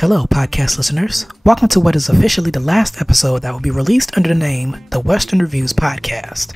Hello, podcast listeners. Welcome to what is officially the last episode that will be released under the name The Western Reviews Podcast.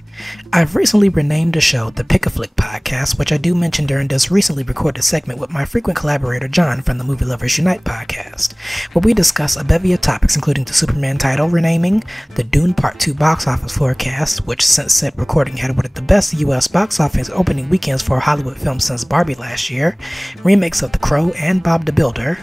I've recently renamed the show the Pic-a-Flic Podcast, which I do mention during this recently recorded segment with my frequent collaborator John from the Movie Lovers Unite podcast, where we discuss a bevy of topics including the Superman title renaming, the Dune Part 2 box office forecast, which since said recording had one of the best US box office opening weekends for a Hollywood film since Barbie last year, remakes of The Crow and Bob the Builder,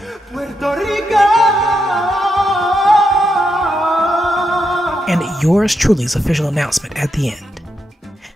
and yours truly's official announcement at the end.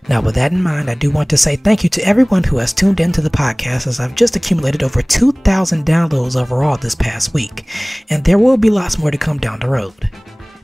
Now, with that in mind, I do want to say thank you to everyone who has tuned into the podcast as I've just accumulated over 2,000 downloads overall this past week, and there will be lots more to come down the road.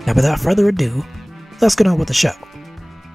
Now, without further ado, let's get on with the show.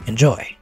Enjoy.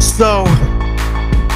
So,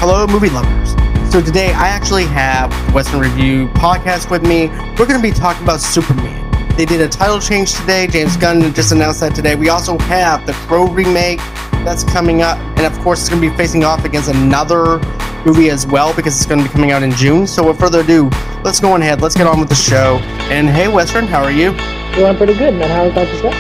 hello, movie lovers. So, today I actually have Western Review podcast with me. We're going to be talking about Superman. They did a title change today. James Gunn just announced that today. We also have the Crow remake that's coming up. And of course, it's going to be facing off against another movie as well because it's going to be coming out in June. So, without further ado, let's go on ahead. Let's get on with the show. And hey, Western, how are you? Doing pretty good, man. How about yourself?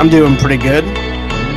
I'm doing pretty good.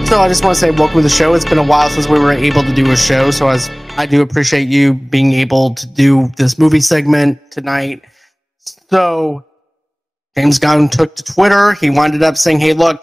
So, I just want to say welcome to the show. It's been a while since we were able to do a show. So, as I do appreciate you being able to do this movie segment tonight. So, James Gunn took to Twitter. He winded up saying, hey, look,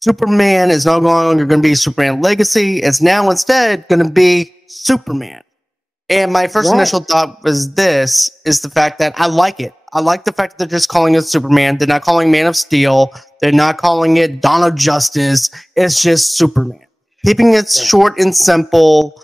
Superman is no longer going to be Superman Legacy. It's now instead going to be Superman. And my first right. initial thought was this is the fact that I like it. I like the fact that they're just calling it Superman. They're not calling Man of Steel. They're not calling it Dawn of Justice. It's just Superman. Keeping it yeah. short and simple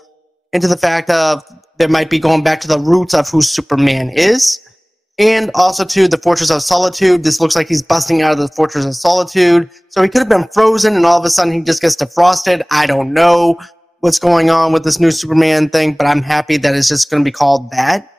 into the fact of there might be going back to the roots of who Superman is and also to the Fortress of Solitude. This looks like he's busting out of the Fortress of Solitude. So he could have been frozen and all of a sudden he just gets defrosted. I don't know what's going on with this new Superman thing, but I'm happy that it's just going to be called that.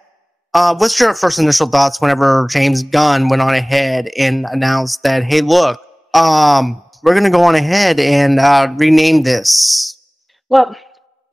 Uh, what's your first initial thoughts whenever James Gunn went on ahead and announced that, hey, look, um, we're going to go on ahead and uh, rename this? Well,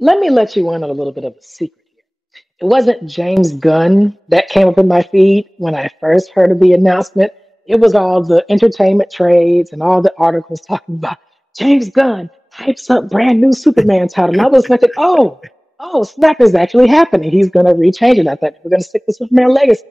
let me let you in on a little bit of a secret it wasn't James Gunn that came up in my feed when I first heard of the announcement. It was all the entertainment trades and all the articles talking about James Gunn hypes up brand new Superman title. And I was thinking, oh, oh, snap is actually happening. He's going to rechange it. I thought we're going to stick with Superman Legacy.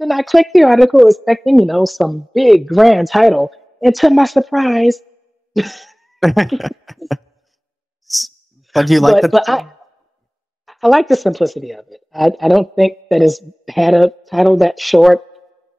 Then I clicked the article expecting, you know, some big grand title. And to my surprise, but do you like but, the? But I, I like the simplicity of it. I, I don't think that it's had a title that short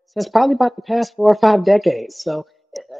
since probably about the past four or five decades. So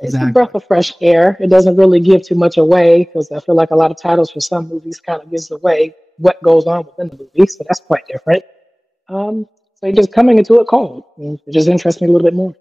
it's exactly. a breath of fresh air. It doesn't really give too much away because I feel like a lot of titles for some movies kind of gives away what goes on within the movie. So that's quite different. Um, so you're just coming into it cold. It just interests me a little bit more.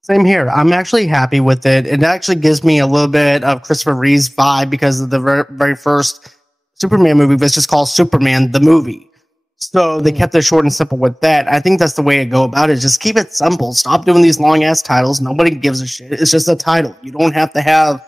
Same here. I'm actually happy with it. It actually gives me a little bit of Christopher Reeve's vibe because of the very, very first Superman movie was just called Superman the movie. So they kept it short and simple with that. I think that's the way to go about it. Just keep it simple. Stop doing these long ass titles. Nobody gives a shit. It's just a title. You don't have to have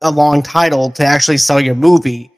a long title to actually sell your movie.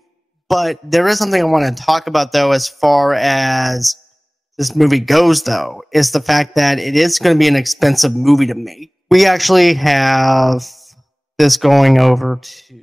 But there is something I want to talk about though, as far as this movie goes, though, is the fact that it is going to be an expensive movie to make. We actually have this going over to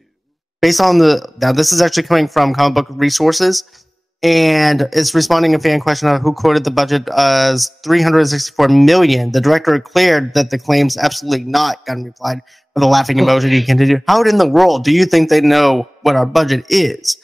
based on the now this is actually coming from comic book resources and it's responding a fan question of who quoted the budget as 364 million. The director declared that the claims absolutely not gunn replied with a laughing oh. emoji he continued how in the world do you think they know what our budget is?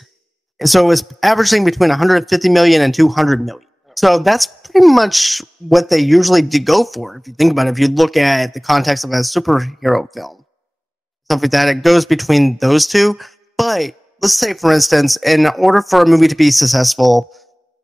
And so it's averaging between 150 million and 200 million so that's pretty much what they usually do go for if you think about it if you look at the context of a superhero film stuff like that. It goes between those two. But let's say, for instance, in order for a movie to be successful,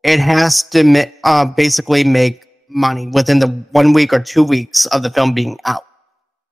it has to uh, basically make money within the one week or two weeks of the film being out.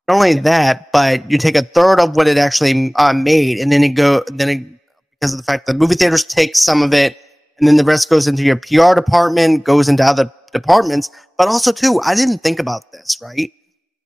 Not only that, but you take a third of what it actually uh, made, and then it go then it, because of the fact that movie theaters take some of it, and then the rest goes into your PR department, goes into other departments. But also, too, I didn't think about this right,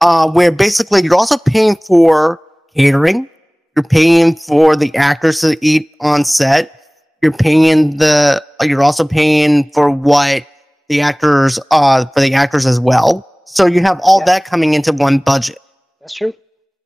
uh, where basically you're also paying for catering. You're paying for the actors to eat on set. You're paying the. You're also paying for what the actors uh, for the actors as well. So you have all Yeah. that coming into one budget. That's true.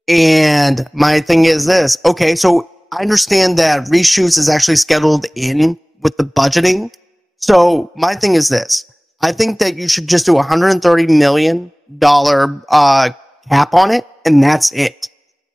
And my thing is this. Okay, so I understand that reshoots is actually scheduled in with the budgeting. So my thing is this. I think that you should just do a $130 million uh, cap on it, and that's it.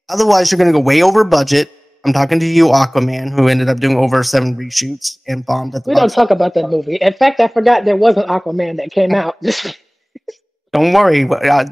Otherwise, you're going to go way over budget. I'm talking to you, Aquaman, who ended up doing over seven reshoots and bombed at the We don't talk about that movie. In fact, I forgot there was an Aquaman that came out. Don't worry. Uh,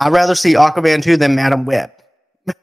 I'd rather see Aquaman 2 than Madam Web.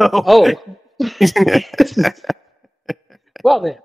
So- oh, well then.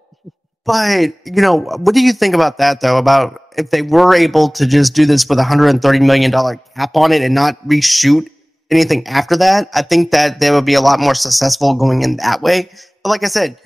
But you know, what do you think about that though? About if they were able to just do this with a hundred and thirty million dollar cap on it and not reshoot anything after that, I think that they would be a lot more successful going in that way. But like I said,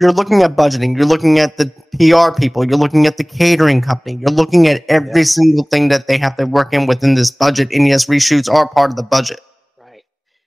you're looking at budgeting, you're looking at the PR people, you're looking at the catering company, you're looking at every Yeah. single thing that they have to work in within this budget. And yes, reshoots are part of the budget.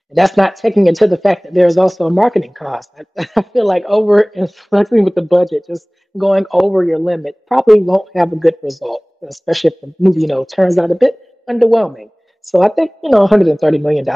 And that's not taking into the fact that there's also a marketing cost. I, I feel like over inflecting with the budget, just going over your limit, probably won't have a good result, especially if the movie, you know, turns out a bit underwhelming. So I think, you know, $130 million.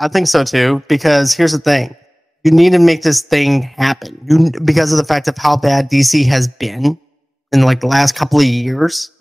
I think so too, because here's the thing. You need to make this thing happen. You because of the fact of how bad DC has been in like the last couple of years.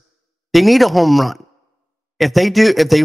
They need a home run. If they do if they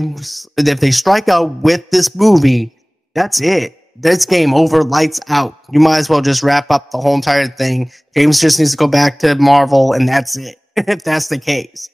if they strike out with this movie, that's it. That's game over, lights out. You might as well just wrap up the whole entire thing. James just needs to go back to Marvel and that's it. if that's the case.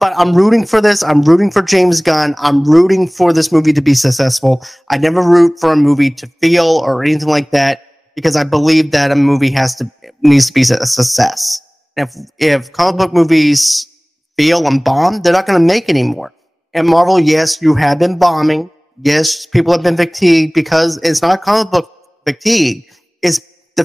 But I'm rooting for this. I'm rooting for James Gunn. I'm rooting for this movie to be successful. I never root for a movie to fail or anything like that because I believe that a movie has to needs to be a success. If if comic book movies fail and bomb, they're not going to make anymore. And Marvel, yes, you have been bombing. Yes, people have been fatigued because it's not comic book fatigue. It's the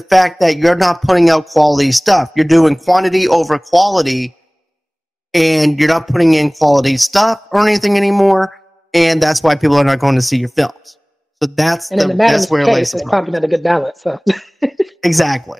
fact that you're not putting out quality stuff. You're doing quantity over quality and you're not putting in quality stuff or anything anymore, and that's why people are not going to see your films. So that's And the, the that's where it case, lays it's probably not a good balance. So. exactly.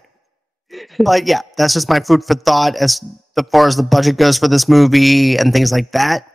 but yeah, that's just my food for thought as far as the budget goes for this movie and things like that.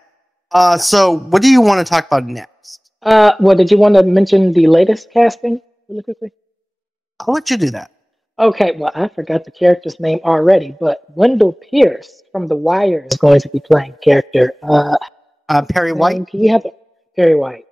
Uh, so what do you want to talk about next? Uh, well, did you want to mention the latest casting really quickly? I'll let you do that. Okay, well, I forgot the character's name already, but Wendell Pierce from The Wire is going to be playing character. Uh, Uh, Perry White. Can you have the, Perry White?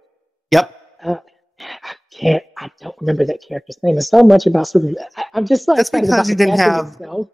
Yep. Uh, I can't. I don't remember that character's name. It's so much about Superman. I, I'm just so That's because you didn't have- itself.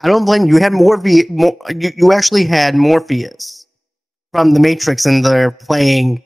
I don't blame you. You had Morphe. Mor- you, you actually had Morpheus from The Matrix, and they're playing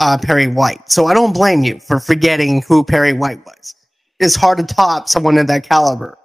uh, Perry White. So I don't blame you for forgetting who Perry White was. It's hard to top someone of that caliber.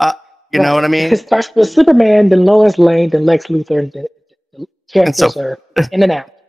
Uh, you know what I mean? It starts with Superman, then Lois Lane, then Lex Luthor, and the, the characters so- are in and out.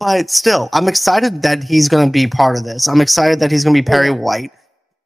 But still, I'm excited that he's going to be part of this. I'm excited that he's going to be Perry. White.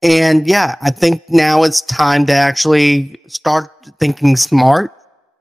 And yeah, I think now it's time to actually start thinking smart.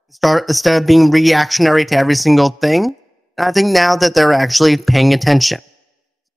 Start instead of being reactionary to every single thing. I think now that they're actually paying attention.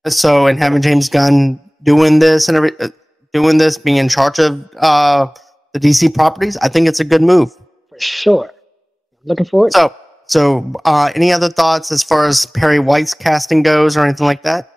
So, and having James Gunn doing this and every, uh, doing this, being in charge of uh, the DC properties, I think it's a good move. For sure. Looking forward. So, so uh, any other thoughts as far as Perry White's casting goes or anything like that?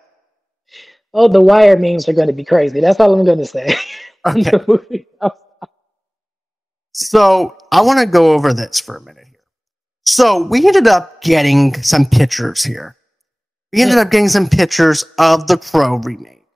Oh, the Wire memes are going to be crazy. That's all I'm going to say. Okay. The movie. So I want to go over this for a minute here. So we ended up getting some pictures here. We ended up getting some pictures of the Crow remake.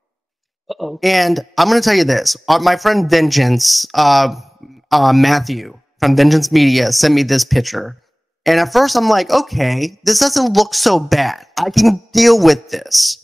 Uh-oh. And I'm going to tell you this. Uh, my friend Vengeance, uh, uh, Matthew from Vengeance Media, sent me this picture. And at first I'm like, okay, this doesn't look so bad. I can deal with this.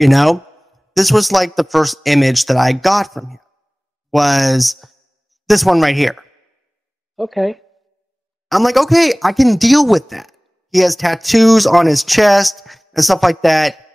You know, this was like the first image that I got from him was this one right here. Okay. I'm like, okay, I can deal with that. He has tattoos on his chest and stuff like that.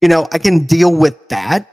You know, I can deal with that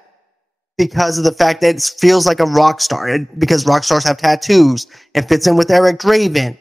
because of the fact that it feels like a rock star. And because rock stars have tattoos, it fits in with Eric Draven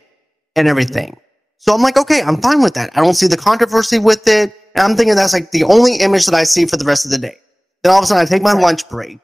and everything. So I'm like, okay, I'm fine with that. I don't see the controversy with it. And I'm thinking that's like the only image that I see for the rest of the day. Then all of a sudden I take my lunch break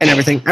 and everything.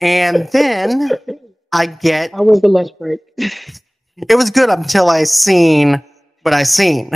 And then I get How was the lunch break? it was good until I seen what I seen.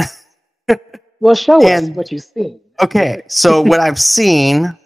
Well, show And- us what you've seen. Okay, so what I've seen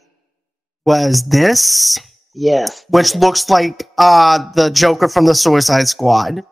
was this, Yes. which looks like uh the Joker from the Suicide Squad.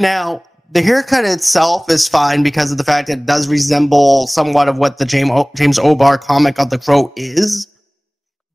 Now, the haircut itself is fine because of the fact that it does resemble somewhat of what the James o- James O'Barr comic of the Crow is,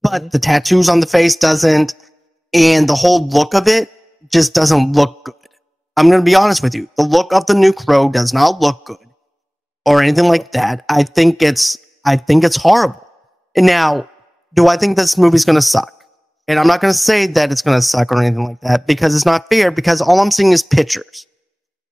but the tattoos on the face doesn't, and the whole look of it just doesn't look good. I'm going to be honest with you. The look of the new Crow does not look good, or anything like that. I think it's I think it's horrible. And now, do I think this movie's going to suck? And I'm not going to say that it's going to suck or anything like that because it's not fair. Because all I'm seeing is pictures,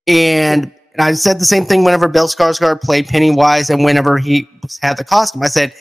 and, and I said the same thing whenever Bill Skarsgård played Pennywise and whenever he had the costume. I said,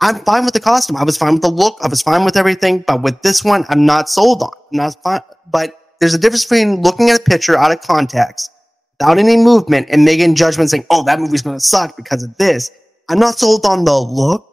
I'm fine with the costume. I was fine with the look. I was fine with everything. But with this one, I'm not sold on. I'm not fine. But there's a difference between looking at a picture out of context, without any movement, and making judgment saying, "Oh, that movie's going to suck because of this." I'm not sold on the look.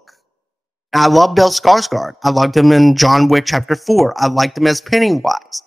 I love Bill Skarsgård. I loved him in John Wick Chapter Four. I liked him as Pennywise.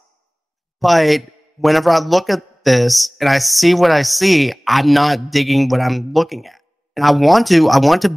But whenever I look at this and I see what I see, I'm not digging what I'm looking at. And I want to, I want to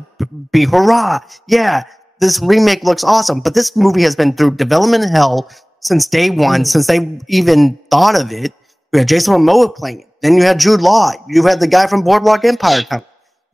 be hurrah. Yeah, this remake looks awesome. But this movie has been through development hell since day one, Mm. since they even thought of it. We had Jason Momoa playing it. Then you had Jude Law. You had the guy from Boardwalk Empire coming.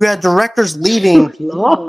You had directors leaving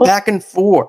back and forth.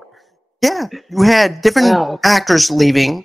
Yeah, you had different Wow. actors leaving.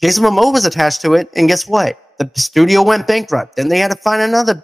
Jason Momoa was attached to it, and guess what? The studio went bankrupt. Then they had to find another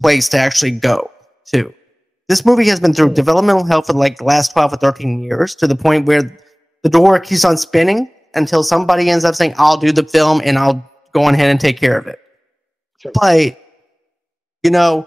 place to actually go to. This movie has been through Hmm. developmental hell for like the last 12 or 13 years to the point where the door keeps on spinning until somebody ends up saying, I'll do the film and I'll go ahead and take care of it. Sure. But, you know,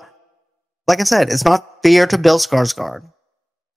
like I said, it's not fair to Bill Skarsgård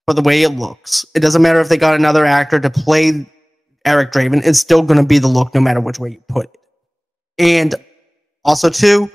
for the way it looks. It doesn't matter if they got another actor to play Eric Draven, it's still going to be the look no matter which way you put it. And also, too,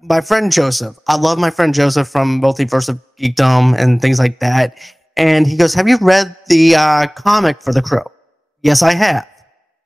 my friend Joseph. I love my friend Joseph from Multiverse of Geekdom and things like that. And he goes, Have you read the uh, comic for The Crow? Yes, I have.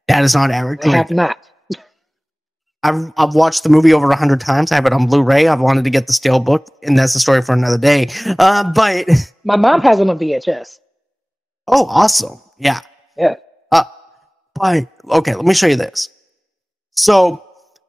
That is not Eric I have not. I've, I've watched the movie over a hundred times. I have it on Blu-ray. I've wanted to get the steel book, and that's the story for another day. Uh, but My mom has it on VHS. oh, awesome! Yeah, Yeah. Uh, but okay, let me show you this. So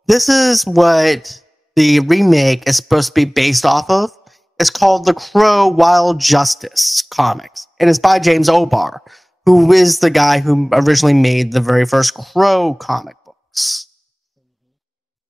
this is what the remake is supposed to be based off of. It's called The Crow Wild Justice comics, and it's by James O'Barr, who is the guy who originally made the very first Crow comic books.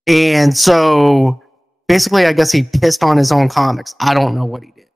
And so basically, I guess he pissed on his own comics. I don't know what he did,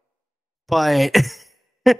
but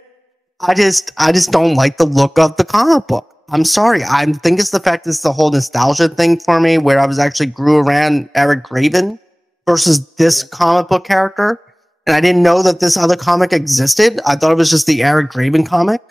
I just I just don't like the look of the comic book. I'm sorry. I think it's the fact it's the whole nostalgia thing for me, where I was actually grew around Eric Draven versus this comic book character, and I didn't know that this other comic existed. I thought it was just the Eric Draven comic,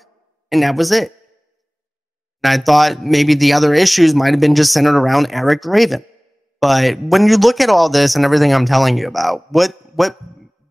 and that was it. And I thought maybe the other issues might have been just centered around Eric Draven. But when you look at all this and everything I'm telling you about, what what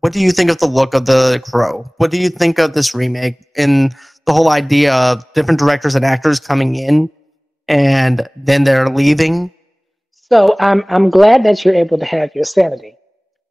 what do you think of the look of the Crow? What do you think of this remake and the whole idea of different directors and actors coming in and then they're leaving? So I'm I'm glad that you're able to have your sanity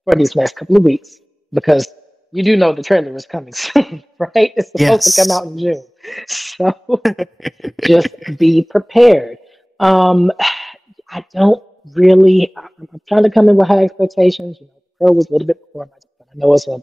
for these next couple of weeks because you do know the trailer is coming soon, right? It's supposed to come out in June. So just be prepared. Um, I don't really. I'm, I'm trying to come in with high expectations. You know, Crow was a little bit before my time. I know it's a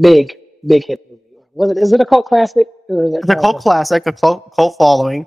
big, big hit movie. Was it? Is it a cult classic? It It's a cult classic, a cult, cult following.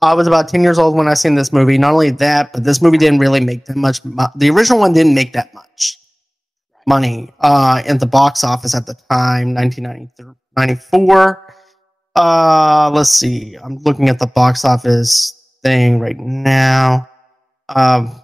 I was about 10 years old when I seen this movie. Not only that, but this movie didn't really make that much. mo- The original one didn't make that much money uh, in the box office at the time, 1994. Uh, let's see. I'm looking at the box office thing right now. Um,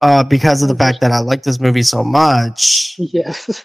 uh, because of the fact that I like this movie so much, Yes.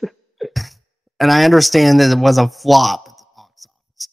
and I understand that it was a flop at the box office.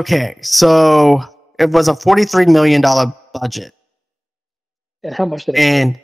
Okay, so it was a $43 million budget, and how much did it? and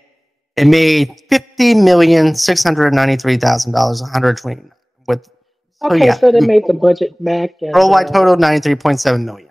it made $50,693,000, 120 with Okay, yeah. so they made the budget back. And, worldwide uh, total 93.7 million.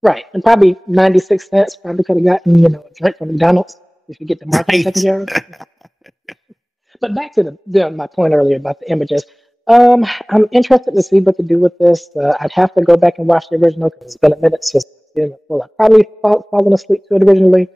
Right, and probably ninety six cents. Probably could have gotten you know a drink from McDonald's if you get the market Right. taken care of. but back to the, the my point earlier about the images. Um, I'm interested to see what to do with this. Uh, I'd have to go back and watch the original because it's been a minute since I've seen it. well, I've probably fall, fallen asleep to it originally.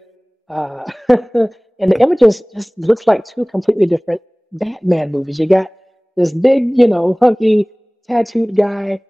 Uh, and the images just looks like two completely different Batman movies. You got this big, you know, hunky, tattooed guy,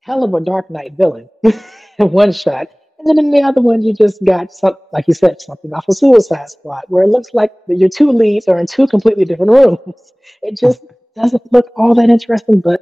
hell of a Dark Knight villain in one shot. And then in the other one, you just got some, like you said, something off a Suicide Squad, where it looks like your two leads are in two completely different rooms. It just doesn't look all that interesting. But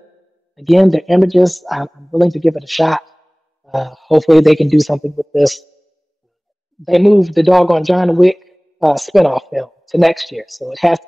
again, the images, I'm, I'm willing to give it a shot. Uh, hopefully, they can do something with this. They moved the doggone John Wick uh, spinoff film to next year, so it has to.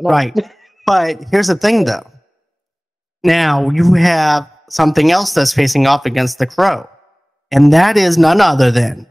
Right. but here's the thing, though. Now you have something else that's facing off against The Crow, and that is none other than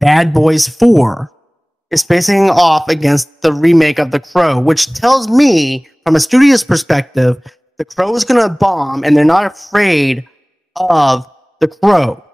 Bad Boys 4 is facing off against the remake of The Crow, which tells me, from a studio's perspective, The Crow is going to bomb, and they're not afraid of The Crow.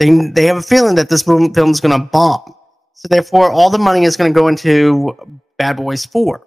They, they have a feeling that this movie film is going to bomb. So therefore, all the money is going to go into Bad Boys 4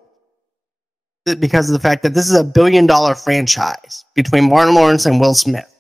because of the fact that this is a billion dollar franchise between Martin Lawrence and Will Smith.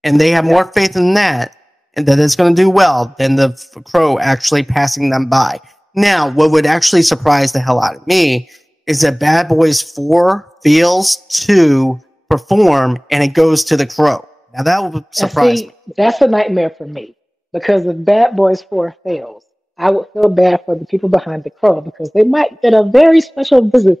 And they have more faith in that and that it's going to do well than the Crow actually passing them by. Now, what would actually surprise the hell out of me is that Bad Boys 4 fails to perform and it goes to the Crow. Now, that would surprise see, me. That's a nightmare for me because if Bad Boys 4 fails, I would feel bad for the people behind the crow because they might get a very special visit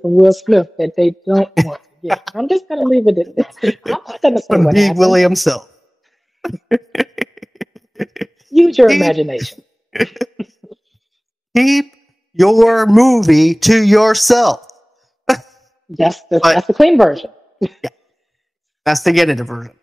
from Will Smith that they don't want to get. I'm just going to leave it at this. I'm not going to say what Big Willie himself. Use your imagination. Keep your movie to yourself. Yes, that's, but, that's the clean version. yeah, that's the edited version.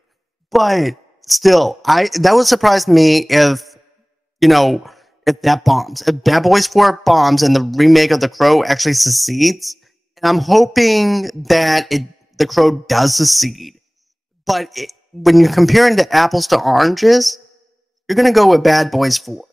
But still, I that would surprise me if you know if that bombs. If Bad Boys 4 bombs and the remake of The Crow actually succeeds, and I'm hoping that it The Crow does succeed. But it, when you're comparing the apples to oranges, you're going to go with Bad Boys 4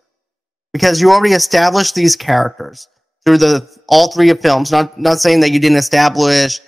because you already established these characters through the all three of films. Not not saying that you didn't establish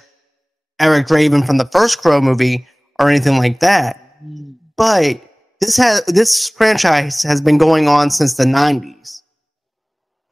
Eric Draven from the first Crow movie or anything like that, but this has this franchise has been going on since the 90s.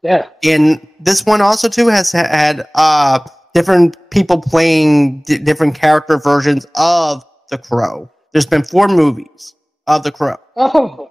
Yeah. And this one also too has had uh different people playing d- different character versions of The Crow. There's been four movies of The Crow. Oh,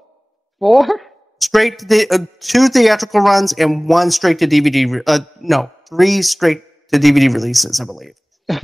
four? Straight to the uh, two theatrical runs and one straight to DVD. Re- uh, no, three straight to DVD releases, I believe. I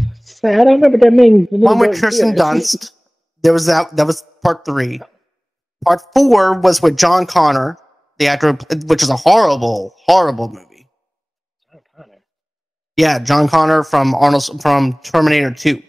don't remember that name. One with Kirsten Dunst. There was that. That was part three. Part four was with John Connor, the actor, which is a horrible, horrible movie. John Connor. Yeah, John Connor from Arnold from Terminator Two.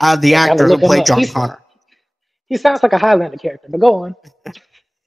Uh, the yeah, actor who played John He's, Connor. He sounds like a Highlander character, but go on.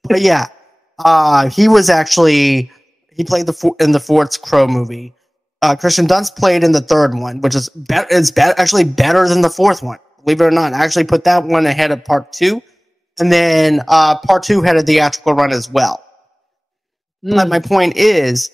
but yeah, uh, he was actually he played the in the fourth Crow movie. Uh, Kirsten Dunst played in the third one, which is better. It's be- actually better than the fourth one. Believe it or not, I actually put that one ahead of part two and then uh, part two had a theatrical run as well. Mm. But my point is,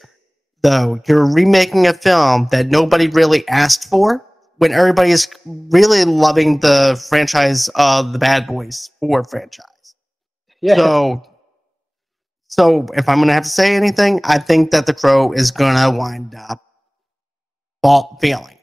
though, you're remaking a film that nobody really asked for when everybody is really loving the franchise of the Bad Boys 4 franchise. Yeah. So, so if I'm going to have to say anything, I think that The Crow is going to wind up failing.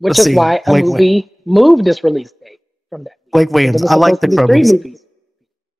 Which Let's is see, why a Blake movie moved its release date from that. Blake Williams. I like The Crow. Movies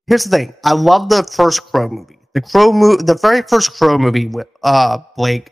here's the thing. I love the first Crow movie. The Crow movie, the very first Crow movie with uh Blake.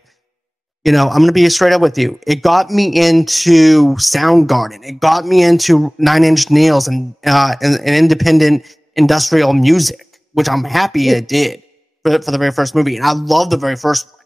You know, I'm gonna be straight up with you. It got me into Soundgarden. It got me into Nine Inch Nails and uh and, and independent industrial music, which I'm happy it did for, for the very first movie. And I love the very first one.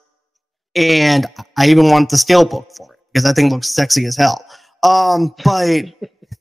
And I even want the scale book for it because that thing looks sexy as hell. Um, but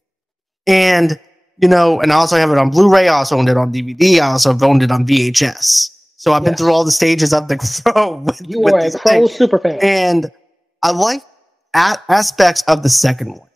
and you know, and I also have it on Blu-ray. I also owned it on DVD. I also owned it on VHS. So I've yes. been through all the stages of the Crow. With, you with are a Crow super fan, and I like a- aspects of the second one.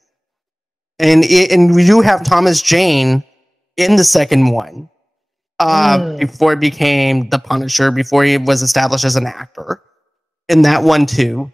And it, and we do have Thomas Jane in the second one uh, mm. before he became the Punisher, before he was established as an actor. In that one too,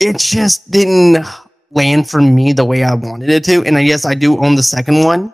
it just didn't land for me the way I wanted it to. And I yes, I do own the second one,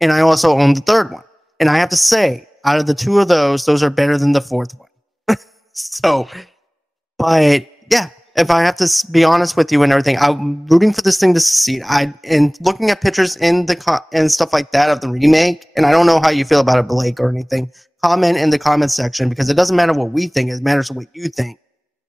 and I also own the third one. And I have to say, out of the two of those, those are better than the fourth one. so, but yeah, if I have to be honest with you and everything, I'm rooting for this thing to succeed. I and looking at pictures in the co- and stuff like that of the remake, and I don't know how you feel about it, Blake, or anything. Comment in the comment section because it doesn't matter what we think; it matters what you think.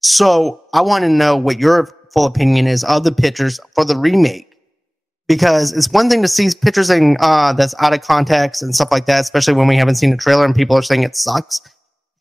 So I want to know what your full opinion is of the pictures for the remake, because it's one thing to see pictures in uh, that's out of context and stuff like that, especially when we haven't seen the trailer and people are saying it sucks.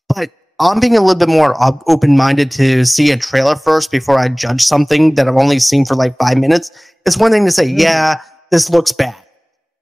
But I'm being a little bit more open minded to see a trailer first before I judge something that I've only seen for like five minutes. It's one thing to say, mm. yeah, this looks bad.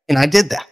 And I did that.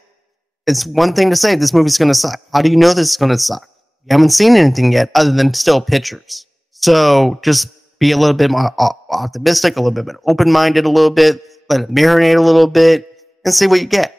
It's one thing to say, this movie's going to suck. How do you know this is going to suck? You haven't seen anything yet other than still pictures. So just be a little bit more optimistic, a little bit more open minded, a little bit, let it marinate a little bit, and see what you get.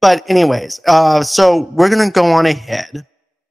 But, anyways, uh, so we're going to go on ahead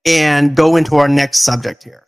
and go into our next subject here.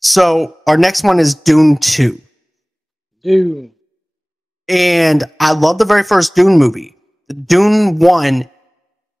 So our next one is Dune 2. Dune. And I love the very first Dune movie. The Dune 1,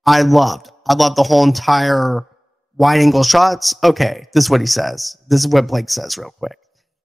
I loved. I loved the whole entire wide angle shots. Okay, this is what he says. This is what Blake says, real quick.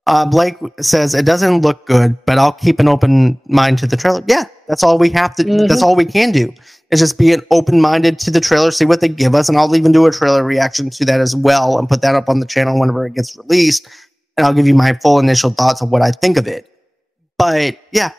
Uh, Blake says it doesn't look good, but I'll keep an open mind to the trailer. Yeah, that's all we have to. Mm-hmm. That's all we can do is just be an open minded to the trailer, see what they give us, and I'll even do a trailer reaction to that as well and put that up on the channel whenever it gets released. And I'll give you my full initial thoughts of what I think of it. But yeah,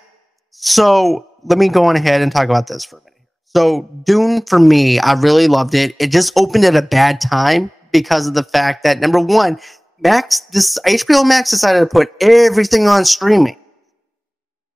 so let me go on ahead and talk about this for a minute. So Dune for me, I really loved it. It just opened at a bad time because of the fact that number one, Max, this HBO Max decided to put everything on streaming.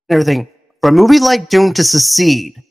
Everything for a movie like Dune to succeed,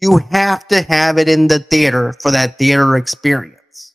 you have to have it in the theater for that theater experience.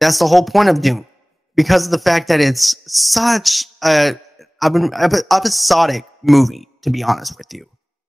That's the whole point of Dune, because of the fact that it's such a episodic movie, to be honest with you.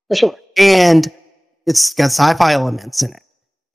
For sure. And it's got sci-fi elements in it.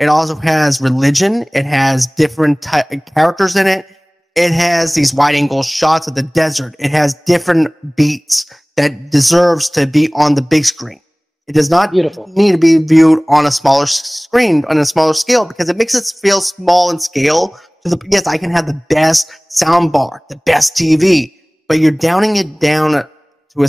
It also has religion. It has different ty- characters in it. It has these wide angle shots of the desert. It has different beats that deserves to be on the big screen. It does not Beautiful. need to be viewed on a smaller screen, on a smaller scale, because it makes it feel small in scale. To the yes, I can have the best sound bar, the best TV, but you're downing it down to a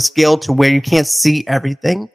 scale to where you can't see everything.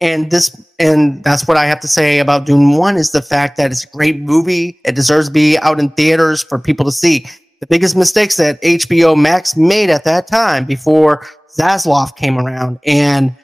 And this, and that's what I have to say about Dune One is the fact that it's a great movie. It deserves to be out in theaters for people to see. The biggest mistakes that HBO Max made at that time before Zaslav came around and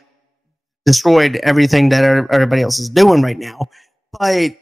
destroyed everything that everybody else is doing right now. But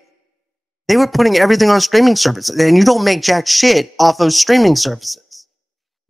they were putting everything on streaming services, and you don't make jack shit off of streaming services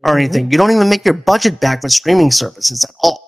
or mm-hmm. anything. You don't even make your budget back with streaming services at all.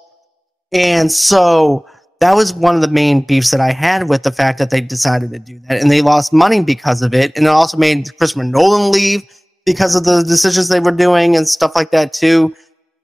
And so that was one of the main beefs that I had with the fact that they decided to do that, and they lost money because of it, and it also made Christopher Nolan leave because of the decisions they were doing and stuff like that too.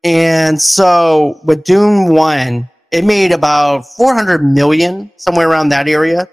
And so with Dune One, it made about 400 million, somewhere around that area.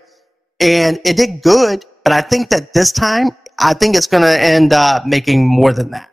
And it did good, but I think that this time, I think it's going to end up making more than that.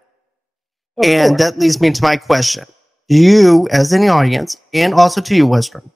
Of and course. that leads me to my question. Do you, as in the audience, and also to you, Western,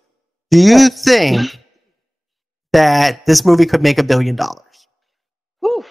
do you think that this movie could make a billion dollars? Whew,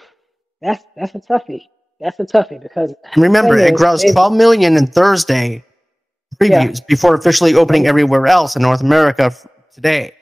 that's that's a toughie. That's a toughie because remember it grossed 12 million in Thursday previews yeah. before officially opening everywhere else in North America today,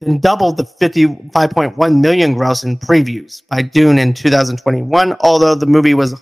and doubled the 55.1 million gross in previews by Dune in 2021. Although the movie was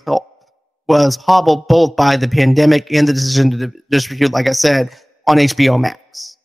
was hobbled both by the pandemic and the decision to distribute, like I said, on HBO Max.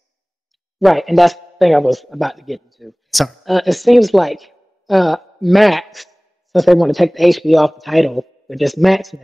Right, and that's the thing I was about to get into. Sorry. Uh, it seems like uh, Max, since they want to take the HBO off the title, they're just Max now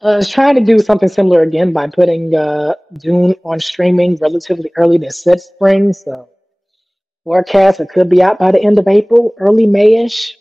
uh, trying to do something similar again by putting uh, Dune on streaming relatively early this spring. So, forecast it could be out by the end of April, early Mayish.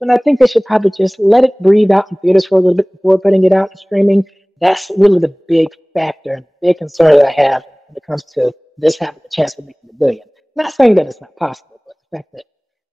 But I think they should probably just let it breathe out in theaters for a little bit before putting it out in streaming. That's really the big factor and big concern that I have when it comes to this having a chance of making a billion. Not saying that it's not possible, but the fact that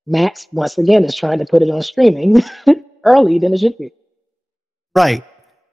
Max once again is trying to put it on streaming early than it should be. Right.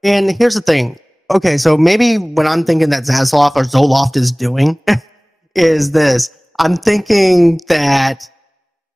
And here's the thing. Okay, so maybe what I'm thinking that Zaslav or Zoloft is doing is this. I'm thinking that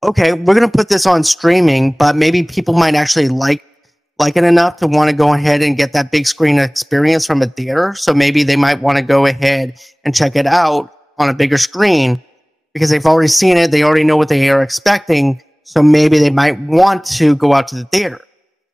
okay, we're gonna put this on streaming, but maybe people might actually like like it enough to want to go ahead and get that big screen experience from a theater. So maybe they might want to go ahead and check it out on a bigger screen because they've already seen it, they already know what they are expecting. So maybe they might want to go out to the theater.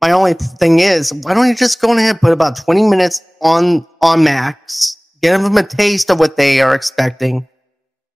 My only thing is, why don't you just go ahead and put about 20 minutes on on Max, give them a taste of what they are expecting,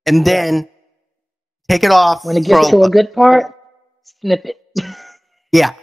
and then take it off. When it gets to a good part, snip it. yeah.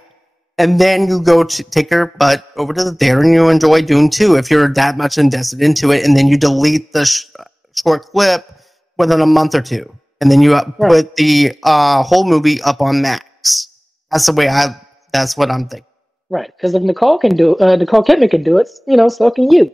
And then you go to take your butt over to the theater and you enjoy Dune 2 if you're that much invested into it. And then you delete the sh- short clip within a month or two. And then you right. put the uh, whole movie up on Max. That's the way I, that's what I'm thinking. Right. Because if Nicole can do uh, Nicole Kidman can do it, you know, so can you.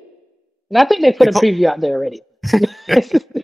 And I think they put Nicole- a preview out there already.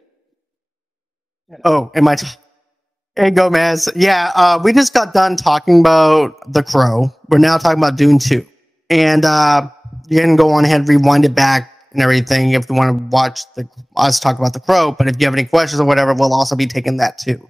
oh, am I? T- Hey Gomez, yeah, uh, we just got done talking about The Crow. We're now talking about Dune Two, and uh, you can go on ahead, rewind it back, and everything if you want to watch the us talk about The Crow. But if you have any questions or whatever, we'll also be taking that too,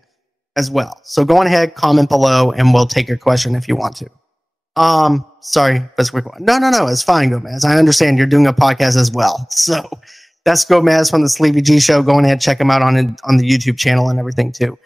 as well. So go on ahead, comment below, and we'll take your question if you want to. Um, sorry, that's quick one. No, no, no, it's fine, Gomez. I understand you're doing a podcast as well, so that's Gomez from the Sleepy G Show. Go ahead, check him out on on the YouTube channel and everything too.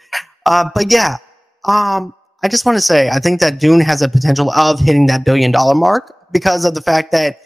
Uh, but yeah, um, I just want to say I think that Dune has a potential of hitting that billion dollar mark because of the fact that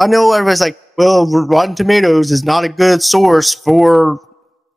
I know everybody's like, well, Rotten Tomatoes is not a good source for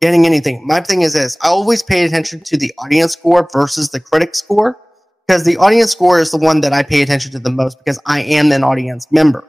getting anything. My thing is this I always pay attention to the audience score versus the critic score because the audience score is the one that I pay attention to the most because I am an audience member.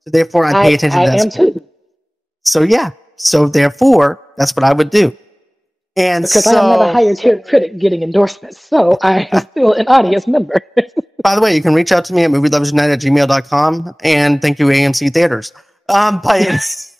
So therefore, I pay attention I, to that. I am score. too. So yeah, so therefore, that's what I would do. And because so, I am not a higher tier critic getting endorsements, so I am still an audience member. by the way, you can reach out to me at movieloversunite at gmail.com and thank you, AMC Theaters. Um, but,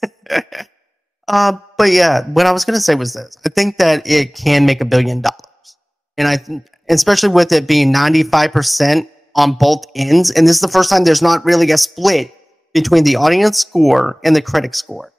uh, but yeah, what I was going to say was this I think that it can make a billion dollars. And I think, especially with it being 95% on both ends, and this is the first time there's not really a split between the audience score and the critic score.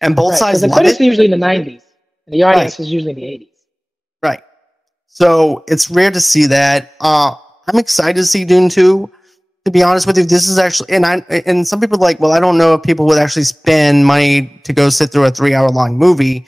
And both right, sides. The critics it. usually in the 90s. And the audience right. is usually in the 80s. Right. So it's rare to see that. Uh, I'm excited to see Dune 2. To be honest with you, this is actually, and I, and some people are like, well, I don't know if people would actually spend money to go sit through a three hour long movie,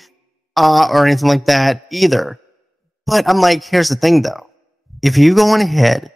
uh, or anything like that either. But I'm like, here's the thing though. If you go on ahead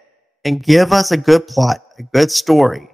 and give us a good plot, a good story,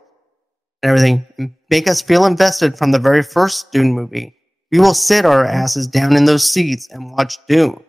and everything, make us feel invested from the very first Dune movie, we will sit our asses down in those seats and watch Dune.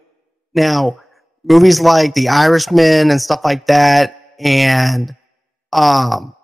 Now, movies like The Irishman and stuff like that, and um,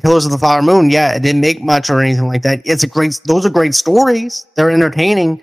Killers of the Flower Moon, yeah, it didn't make much or anything like that. It's a great; those are great stories. They're entertaining,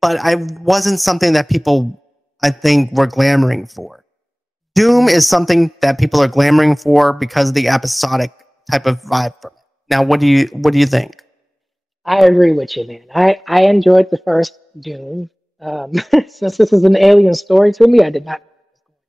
but I wasn't something that people, I think, were glamoring for. Dune is something that people are glamoring for because of the episodic type of vibe from it. Now, what do you what do you think? I agree with you, man. I, I enjoyed the first Dune. Um, since this is an alien story to me, I did not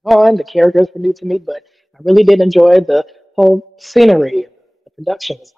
know on. The characters were new to me, but I really did enjoy the whole scenery, the production design.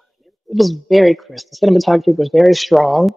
It was very crisp. The cinematography was very strong.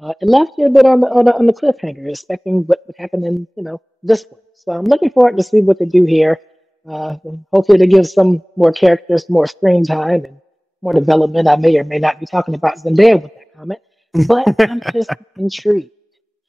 Uh, it left you a bit on the, on the on the cliffhanger, expecting what would happen in you know this one. So I'm looking forward to see what they do here. Uh, hopefully, they give some more characters more screen time and more development. I may or may not be talking about Zendaya with that comment, but I'm just intrigued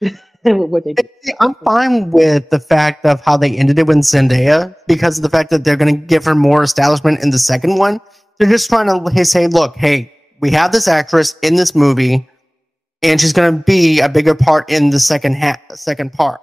what they did. I'm fine with the fact of how they ended it with Zendaya because of the fact that they're going to give her more establishment in the second one. They're just trying to say, look, hey, we have this actress in this movie, and she's going to be a bigger part in the second half, second part.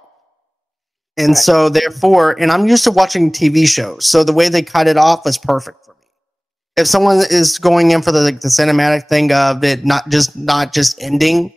And right. so, therefore, and I'm used to watching TV shows, so the way they cut it off was perfect for me. if someone is going in for the like, the cinematic thing of it not just not just ending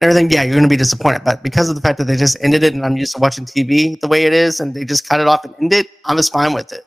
everything, yeah, you're gonna be disappointed. But because of the fact that they just ended it and I'm used to watching TV the way it is and they just cut it off and end it, I'm just fine with it.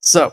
So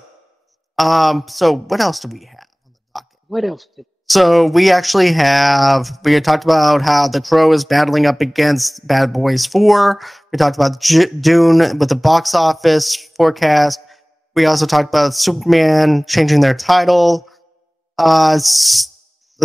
um so what else do we have on the docket? What else did so we actually have we had talked about how the crow is battling up against bad boys 4 we talked about J- dune with the box office forecast we also talked about Superman changing their title. Uh, let's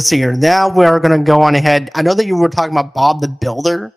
see here. Now we are going to go on ahead. I know that you were talking about Bob the Builder.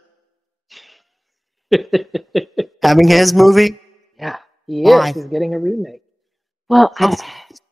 Having his movie? Yeah, he Why? is. He's getting a remake. Well, I,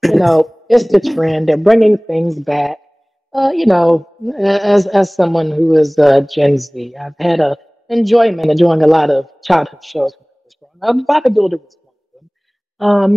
you know, it's the trend. They're bringing things back. Uh, you know, as as someone who is uh, Gen Z, I've had a enjoyment enjoying a lot of childhood shows when I was growing up. Bob the Builder was one of them.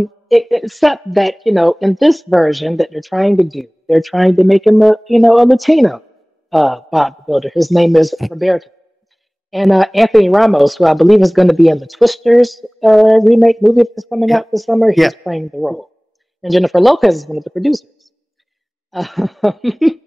Um, e- except that you know, in this version that they're trying to do, they're trying to make him a you know a Latino uh, bodybuilder. His name is Roberto. And uh, Anthony Ramos, who I believe is going to be in the Twisters uh, remake movie that's coming Yeah. out this summer, he's Yeah. playing the role. And Jennifer Lopez is one of the producers. Um,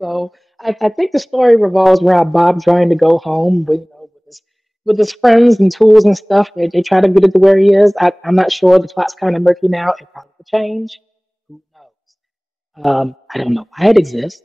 so I, I think the story revolves around Bob trying to go home with, you know, with his with his friends and tools and stuff. They, they try to get it to where he is. I, I'm not sure. The plot's kind of murky now. It probably will change. Who knows? Um, I don't know why it exists.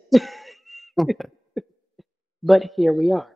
but here we are.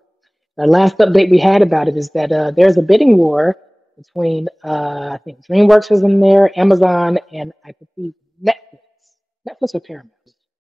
The last update we had about it is that uh, there's a bidding war between uh, I think DreamWorks is in there, Amazon, and I believe Netflix. Netflix or Paramount.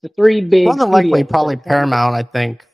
The three big. More than likely, probably Paramount, I think.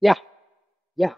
Yeah. Yeah.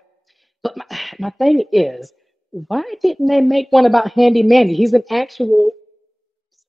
But my, my thing is, why didn't they make one about Handy Manny? He's an actual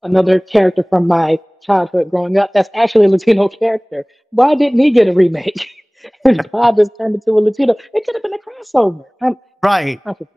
another character from my childhood growing up. That's actually a Latino character. Why didn't he get a remake? and Bob is turned into a Latino. It could have been a crossover. I'm Right. I'm confused.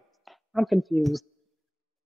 I'm confused.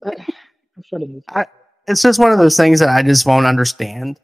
But I'm sure. I- It's just one of those things that I just won't understand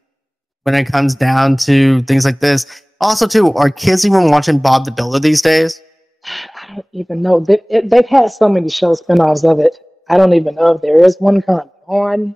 when it comes down to things like this. Also, too, are kids even watching Bob the Builder these days? I don't even know. They, they've had so many show spinoffs of it. I don't even know if there is one currently on.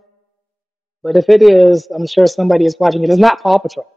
But if it is, I'm sure somebody is watching it. It's not Paw Patrol.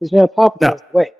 Because you know Paw Patrol's the way.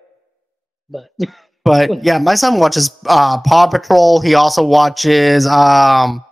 But But yeah, my son watches uh, Paw Patrol. He also watches. Um,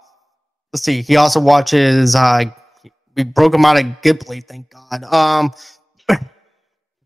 let's see. He also watches. Uh, we broke him out of Ghibli. Thank God. Um,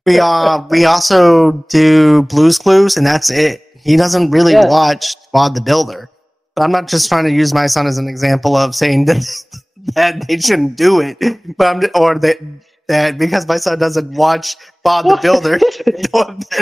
we uh, we also do Blues Clues, and that's it. He doesn't really Yeah. watch Bob the Builder. But I'm not just trying to use my son as an example of saying that, that they shouldn't do it, but I'm or that that because my son doesn't watch Bob the Builder.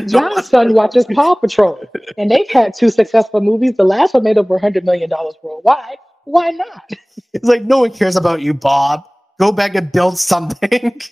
John's son watches Paw Patrol. And they've had two successful movies. The last one made over $100 million worldwide. Why not? It's like no one cares about you, Bob. Go back and build something.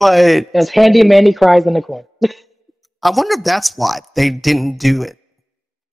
but As Handy Manny cries in the corner. I wonder if that's why they didn't do it.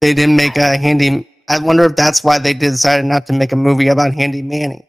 They didn't make a handy. I wonder if that's why they decided not to make a movie about Handy Manny.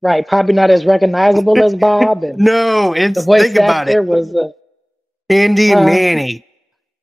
Right. Probably not as recognizable as Bob. And No, the it's voice think about it. was, uh, Handy uh, Manny.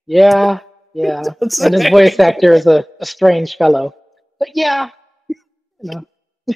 yeah, yeah. and his voice actor is a, a strange fellow. But yeah, you know,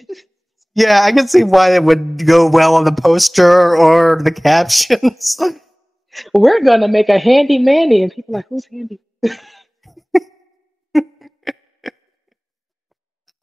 Yeah, I can see why it would go well on the poster or the captions. we're gonna make a handy manny, and people are like, who's handy?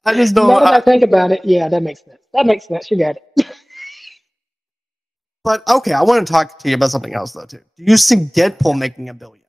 I just don't. now that I I- think about it, yeah, that makes sense. That makes sense. You got it. but okay, I want to talk to you about something else though too. Do you see Deadpool making a billion?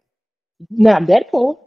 Now Deadpool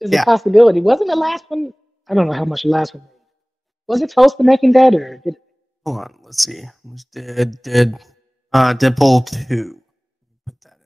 is Yeah. a possibility. Wasn't the last one? I don't know how much the last one. Was it close to making that, or did it? Hold on, let's see. Did did uh Deadpool two? Put that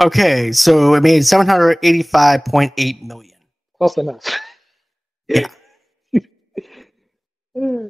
in. Okay, so it made seven hundred eighty-five point eight million. Close enough. Yeah.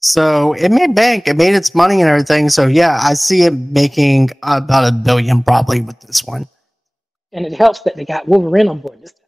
So it made bank. It made its money and everything. So yeah, I see it making about a billion probably with this one. and it helps that they got Wolverine on board this time.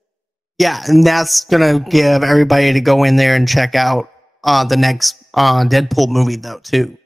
Yeah, and that's gonna give everybody to go in there and check out uh, the next uh, Deadpool movie though too,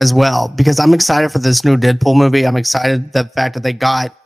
as well. Because I'm excited for this new Deadpool movie. I'm excited the fact that they got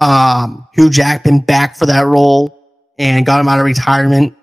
um, Hugh Jackman back for that role and got him out of retirement,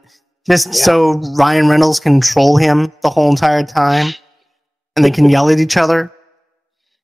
just Yeah. so Ryan Reynolds can troll him the whole entire time, and they can yell at each other.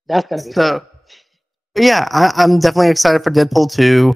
That's gonna be So, yeah, I, I'm definitely excited for Deadpool 2.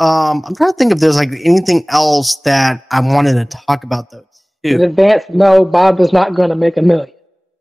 Um, I'm trying to think if there's like anything else that I wanted to talk about though. In advance. No, Bob is not gonna make a million.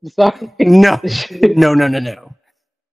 I'm sorry. No, no, no, no, no.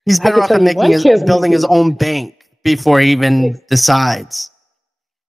He's better off tell in you making his building his own bank before he even decides.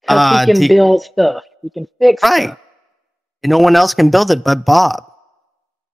Uh, he can build stuff. He can fix Right. stuff. And no one else can build it but Bob.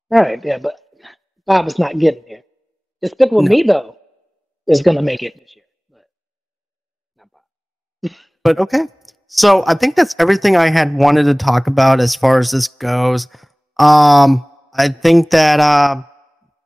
Right, yeah, but Bob is not getting there. It's Despicable No. Me though is gonna make it this year. But not Bob. But okay. So I think that's everything I had wanted to talk about as far as this goes. Um, I think that uh,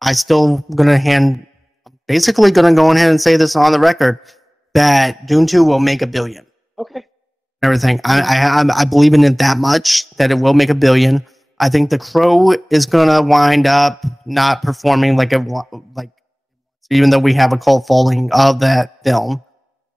I still gonna hand, basically gonna go ahead and say this on the record that Dune Two will make a billion. Okay. Everything. I I I believe in it that much that it will make a billion. I think The Crow is gonna wind up not performing like it like, even though we have a cult following of that film.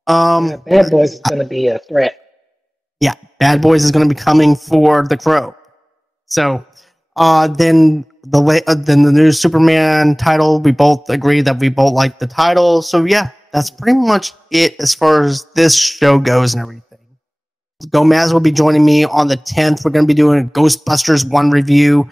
Um, yeah, Bad Boys is gonna be a threat. Yeah, Bad Boys is gonna be coming for The Crow. So uh, then the uh, then the new Superman title, we both agree that we both like the title. So yeah, that's pretty much it as far as this show goes and everything. Gomez will be joining me on the 10th. We're going to be doing a Ghostbusters 1 review.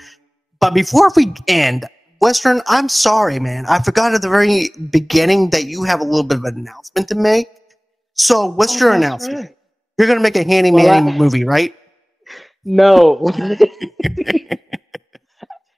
But before we end, Western, I'm sorry, man. I forgot at the very beginning that you have a little bit of an announcement to make. So, what's oh, your announcement? Right. You're going to make a Handy well, Manny movie, right? No.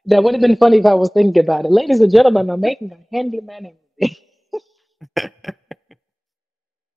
That would have been funny if I was thinking about it. Ladies and gentlemen, I'm making a Handy Manny movie.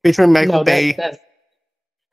Featuring Michael no, Bay. That's,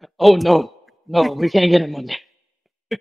that's, oh no, no, we can't get him on there.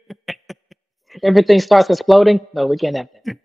Everything starts exploding. No, we can't have that.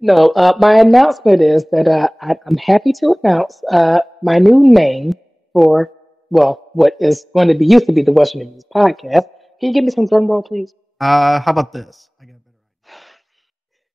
No, uh, my announcement is that uh, I, am happy to announce uh, my new name for well, what is going to be used to be the Western News podcast. Can you give me some drum roll, please? Uh, how about this? I got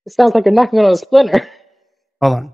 it sounds like you're knocking on a splinter. Hold on.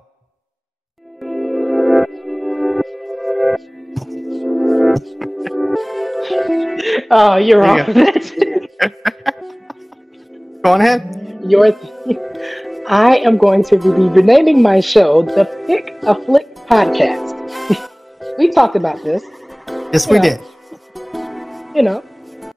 oh, you're wrong. Go on ahead. Your I am going to be renaming my show the Pic-a-Flic Podcast. we talked about this. Yes, we know, did. You know,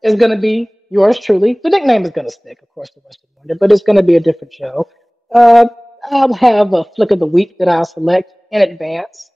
it's going to be yours truly. The nickname is going to stick, of course, the Western Wonder, but it's going to be a different show. Uh, I'll have a flick of the week that I'll select in advance.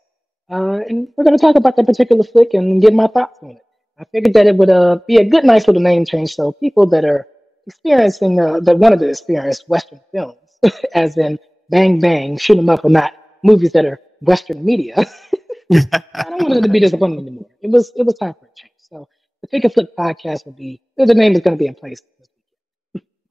Uh, and we're going to talk about that particular flick and give my thoughts on it. I figured that it would uh, be a good, nice little name change so people that are experiencing, uh, that wanted to experience Western films, as in bang, bang, shoot 'em up, or not movies that are Western media. I don't want it to be disappointing anymore. It was, it was time for a change. So the Pic-a-Flic podcast will be, the name is going to be in place.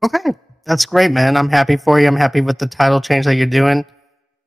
Okay. That's great, man. I'm happy for you. I'm happy with the title change that you're doing.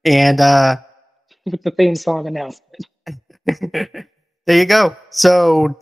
And uh with the theme song announcement. there you go. So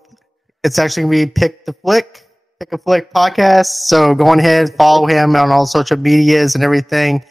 it's actually gonna be Pick the Flick, Pic-a-Flic podcast. So go on ahead, follow him on all social medias and everything.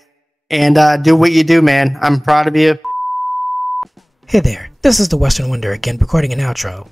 And uh, do what you do, man. I'm proud of you. Hey there, this is the Western Wonder again recording an outro.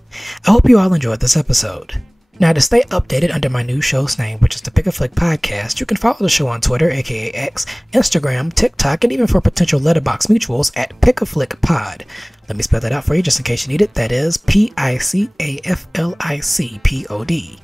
I hope you all enjoyed this episode. Now, to stay updated under my new show's name, which is the Pic-a-Flic Podcast, you can follow the show on Twitter, aka X, Instagram, TikTok, and even for potential Letterboxd mutuals at Pic-a-Flic Pod. Let me spell that out for you just in case you need it. That is P I C A F L I C P O D.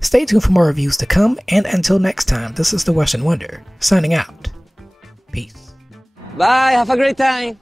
Stay tuned for more reviews to come, and until next time, this is the Western Wonder, signing out. Peace. Bye, have a great time.